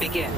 Begin.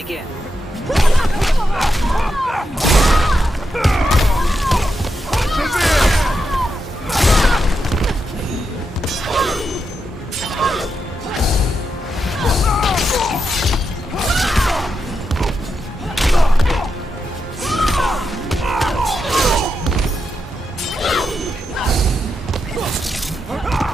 Begin.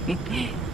thank you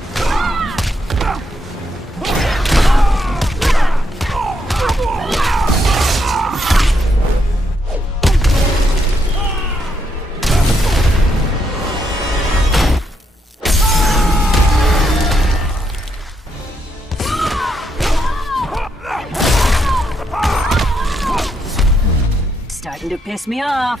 to piss me off.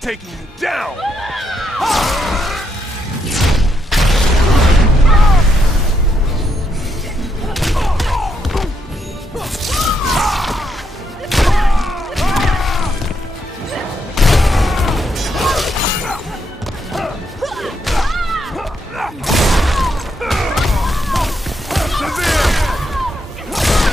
taking you down! Ah!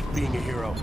Like being a hero.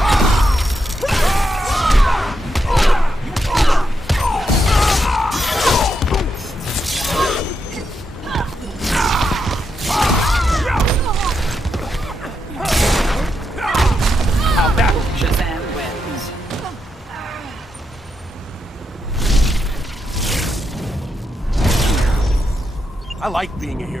Like being a hero.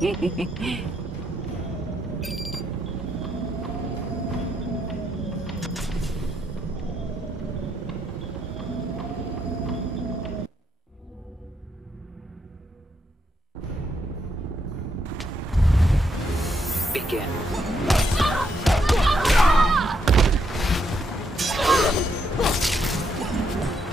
Gracias.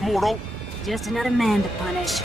Mortal. Just another man to punish.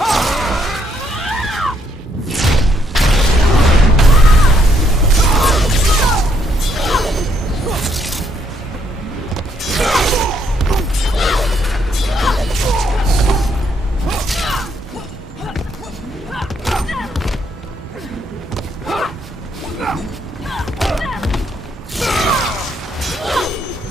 Shazam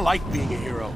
like being a hero.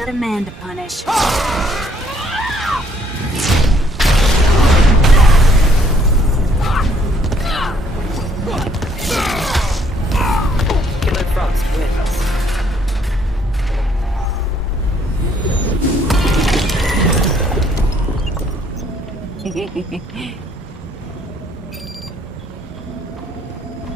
Another man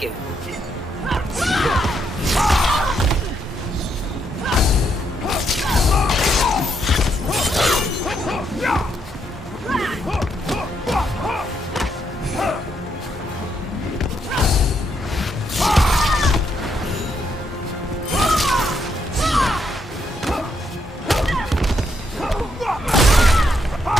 Begin. Freeze!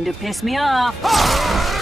Starting to piss me off.